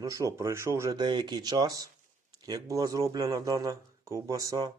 Ну що, пройшов вже деякий час, як була зроблена дана ковбаса.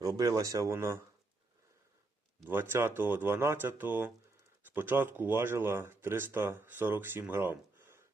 Робилася вона 20.12. Спочатку важила 347 грам.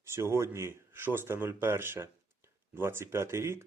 Сьогодні 6.01.25 рік.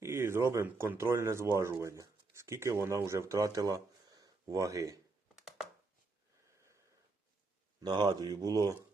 І зробимо контрольне зважування. Скільки вона вже втратила ваги. Нагадую, було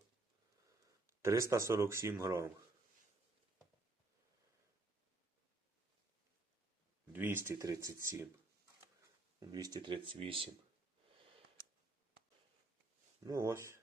347 грам. 237. 238. Ну ось.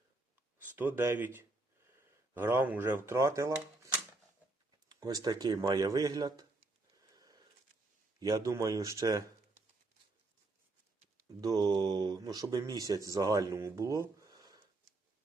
109 грам уже втратила. Ось такий має вигляд. Я думаю, ще до, ну, щоб місяць загальному було,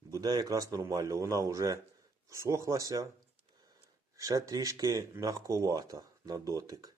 буде якраз нормально. Вона вже всохлася, ще трішки м'ягковата на дотик.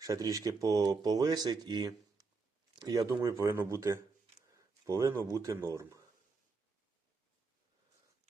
Ще трішки повисить і я думаю, повинно бути, повинно бути норм.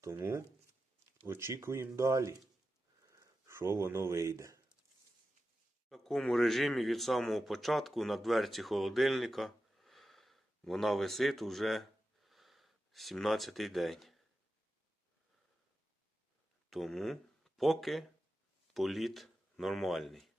Тому очікуємо далі, що воно вийде. В такому режимі від самого початку на дверці холодильника вона висить уже 17-й день. Тому поки політ нормальний.